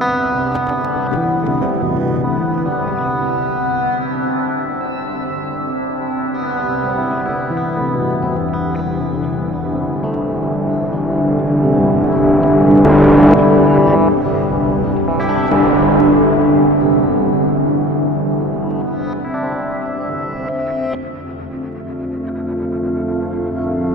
Música